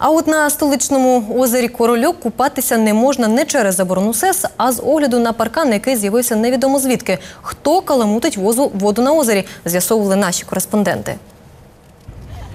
А от на столичному озері Корольок купатися не можна не через заборону СЕС, а з огляду на паркан, який з'явився невідомо звідки. Хто каламутить возу воду на озері, з'ясовували наші кореспонденти.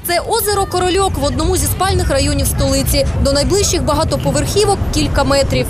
Це озеро Корольок в одному зі спальних районів столиці. До найближчих багатоповерхівок кілька метрів.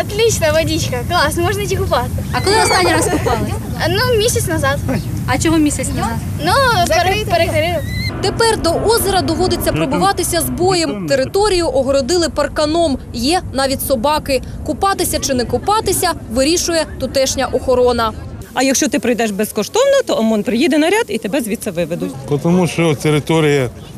Отлично, водичка. Класс, можно идти купаться. А коли останній раз купались? Ну, месяц назад. А чого місяць назад? Ну, пере- перекрили. Тепер до озера доводиться пробуватися з боєм. Територію огородили парканом. Є навіть собаки. Купатися чи не купатися вирішує тутешня охорона. А якщо ти прийдеш безкоштовно, то ОМОН приїде наряд і тебе звідси виведуть. Потому что территория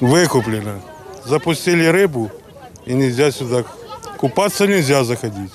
выкуплена. Запустили рыбу и нельзя сюда. Купаться нельзя заходить.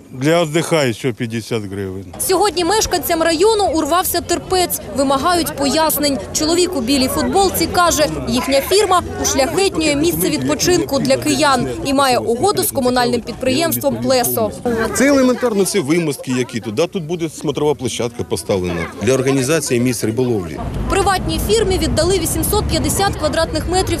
Для отдыхающего 50 гривен. Сьогодні мешканцям району урвався терпець. Вимагають пояснень. Чоловік у білій футболці каже, їхня фірма ушляхетнює місце відпочинку для киян і має угоду з комунальним підприємством Плесо. Це елементарно, це вимостки, які тут. Да, тут буде смотрова площадка поставлена для організації місць риболовлі. Приватній фірмі віддали 850 квадратних метрів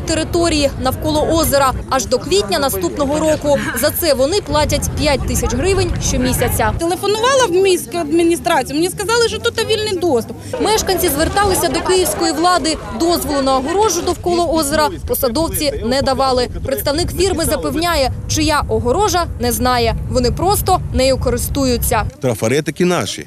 території навколо озера аж до квітня наступного року. За це вони платять 5 тисяч гривень щомісяця. Телефонувала в міську адміністрацію. Мені сказали, що тут вільний доступ. Мешканці зверталися до київської влади. Дозволу на огорожу довкола озера посадовці не давали. Представник фірми запевняє, чия огорожа не знає. Вони просто нею користуються. Трафаретики наші.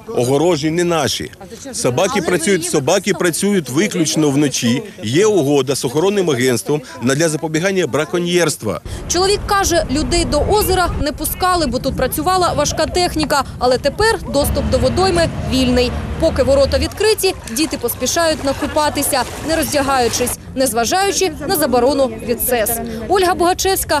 Огорожі не наші. Собаки працюють, собаки працюють виключно вночі. Є угода з охоронним агентством на- для запобігання браконьєрства. Чоловік каже, людей до озера не пускали, бо тут працювала важка техніка. Але тепер доступ до водойми вільний. Поки ворота відкриті, діти поспішають накупатися, не роздягаючись, незважаючи на заборону від СЕС. Ольга Богачевська,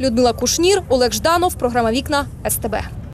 Людмила Кушнір, Олег Жданов. Програма Вікна СТБ.